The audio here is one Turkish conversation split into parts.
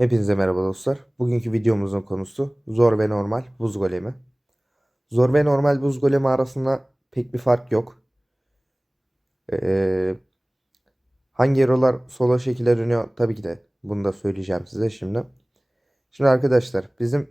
Hepinize merhaba dostlar. Bugünkü videomuzun konusu zor ve normal buz golemi. Zor ve normal buz golemi arasında pek bir fark yok. Ee, hangi hero'lar solo şekilde dönüyor tabii ki de bunu da söyleyeceğim size şimdi. Şimdi arkadaşlar bizim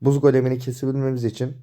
buz golemini kesebilmemiz için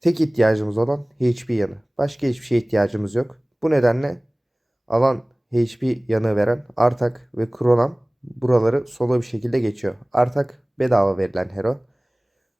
tek ihtiyacımız olan HP yanı. Başka hiçbir şeye ihtiyacımız yok. Bu nedenle alan HP yanı veren Artak ve Kronam buraları solo bir şekilde geçiyor. Artak bedava verilen hero.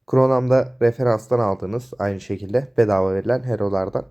Kronam da referanstan aldığınız aynı şekilde bedava verilen herolardan.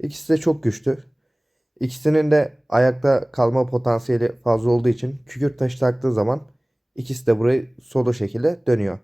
İkisi de çok güçlü. İkisinin de ayakta kalma potansiyeli fazla olduğu için kükürt taşı taktığı zaman ikisi de burayı solo şekilde dönüyor.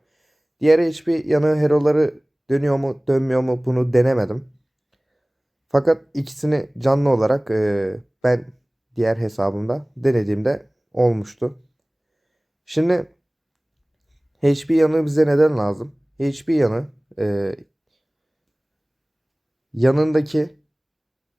Diğer HP yanı heroları dönüyor mu dönmüyor mu bunu denemedim. Fakat ikisini canlı olarak e, ben diğer hesabımda denediğimde olmuştu. Şimdi HP yanı bize neden lazım? HP yanı e, yanındaki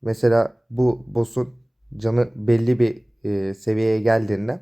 mesela bu boss'un canı belli bir e, seviyeye geldiğinde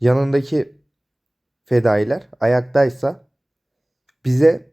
yanındaki fedailer ayaktaysa bize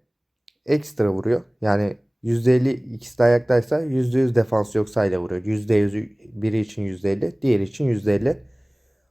ekstra vuruyor. Yani %50 ikisi de ayaktaysa %100 defans yoksa ile vuruyor. %100 biri için %50, diğeri için %50.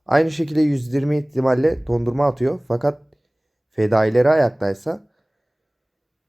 Aynı şekilde 120 ihtimalle dondurma atıyor. Fakat fedaileri ayaktaysa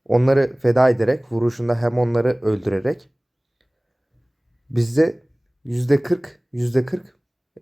onları feda ederek vuruşunda hem onları öldürerek bizde %40 %40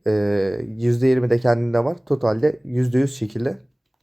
e, %20 de kendinde var. Totalde %100 şekilde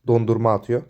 dondurma atıyor.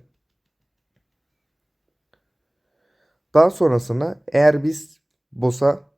Daha sonrasında eğer biz boss'a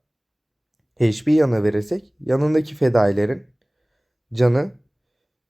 HP yanı verirsek yanındaki fedailerin canı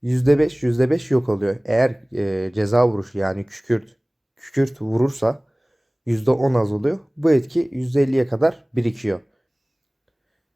%5 %5 yok oluyor. Eğer e, ceza vuruşu yani kükürt kükürt vurursa %10 az oluyor. Bu etki %50'ye kadar birikiyor.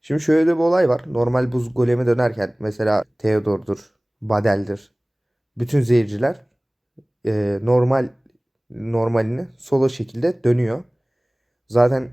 Şimdi şöyle bir olay var. Normal buz golemi dönerken mesela Theodor'dur, Badel'dir. Bütün zehirciler e, normal normalini solo şekilde dönüyor. Zaten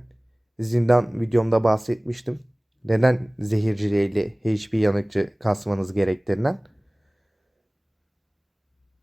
zindan videomda bahsetmiştim. Neden zehirciliğiyle HP yanıkçı kasmanız gerektiğinden.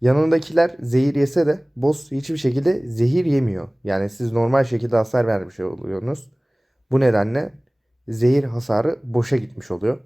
Yanındakiler zehir yese de boss hiçbir şekilde zehir yemiyor. Yani siz normal şekilde hasar vermiş oluyorsunuz. Bu nedenle zehir hasarı boşa gitmiş oluyor.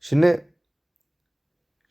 Şimdi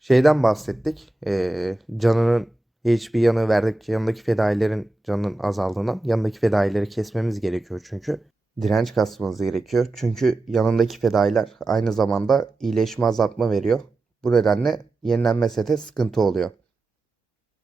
şeyden bahsettik. Ee, canının HP yanı verdik. Yanındaki fedailerin canının azaldığından. Yanındaki fedaileri kesmemiz gerekiyor çünkü. Direnç kasmamız gerekiyor. Çünkü yanındaki fedailer aynı zamanda iyileşme azaltma veriyor. Bu nedenle yenilenme sete sıkıntı oluyor.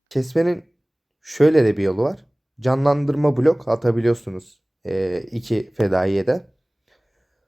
Kesmenin şöyle de bir yolu var. Canlandırma blok atabiliyorsunuz. E, iki fedaiye de.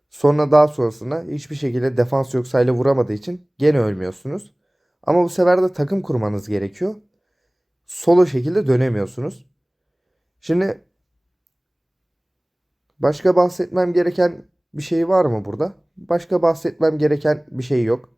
Sonra daha sonrasında hiçbir şekilde defans yok sayla vuramadığı için gene ölmüyorsunuz. Ama bu sefer de takım kurmanız gerekiyor. Solo şekilde dönemiyorsunuz. Şimdi başka bahsetmem gereken bir şey var mı burada? Başka bahsetmem gereken bir şey yok.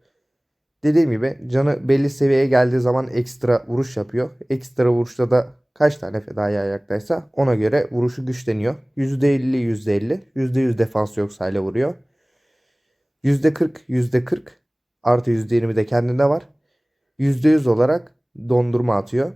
Dediğim gibi canı belli seviyeye geldiği zaman ekstra vuruş yapıyor. Ekstra vuruşta da kaç tane fedai ayaktaysa ona göre vuruşu güçleniyor. %50 %50 %100 defans yoksa ile vuruyor. %40 %40 artı %20 de kendinde var. %100 olarak dondurma atıyor.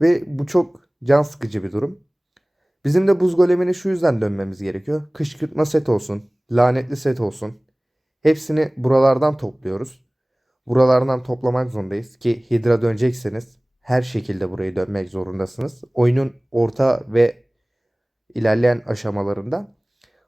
Ve bu çok can sıkıcı bir durum. Bizim de buz golemini şu yüzden dönmemiz gerekiyor. Kışkırtma set olsun, lanetli set olsun. Hepsini buralardan topluyoruz. Buralardan toplamak zorundayız ki Hydra dönecekseniz her şekilde burayı dönmek zorundasınız. Oyunun orta ve ilerleyen aşamalarında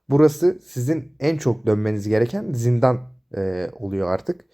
burası sizin en çok dönmeniz gereken zindan e, oluyor artık.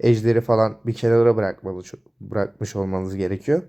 Ejderi falan bir kenara bırakmalı, bırakmış olmanız gerekiyor.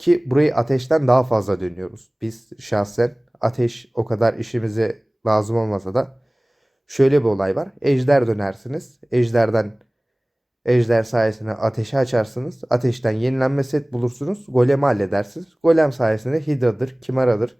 Ki burayı ateşten daha fazla dönüyoruz. Biz şahsen ateş o kadar işimize lazım olmasa da şöyle bir olay var. Ejder dönersiniz. Ejderden Ejder sayesinde ateşi açarsınız. Ateşten yenilenme set bulursunuz. Golemi halledersiniz. Golem sayesinde Hidra'dır, Kimara'dır.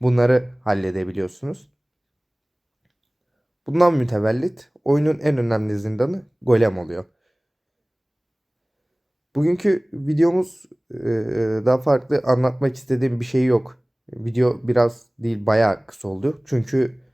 Bunları halledebiliyorsunuz. Bundan mütevellit oyunun en önemli zindanı golem oluyor. Bugünkü videomuz e, daha farklı anlatmak istediğim bir şey yok. Video biraz değil bayağı kısa oldu. Çünkü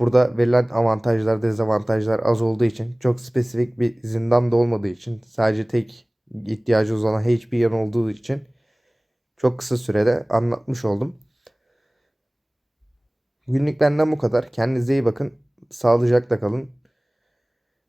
Burada verilen avantajlar, dezavantajlar az olduğu için, çok spesifik bir zindan da olmadığı için, sadece tek ihtiyacınız olan HP yan olduğu için çok kısa sürede anlatmış oldum. Günlük benden bu kadar. Kendinize iyi bakın. Sağlıcakla kalın.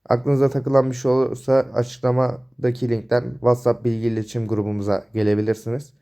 Aklınıza takılan bir şey olursa açıklamadaki linkten WhatsApp bilgi iletişim grubumuza gelebilirsiniz.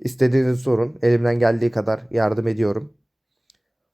İstediğiniz sorun. Elimden geldiği kadar yardım ediyorum.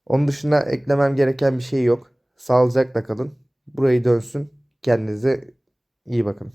Onun dışında eklemem gereken bir şey yok. Sağlıcakla kalın. Burayı dönsün. Kendinize iyi bakın.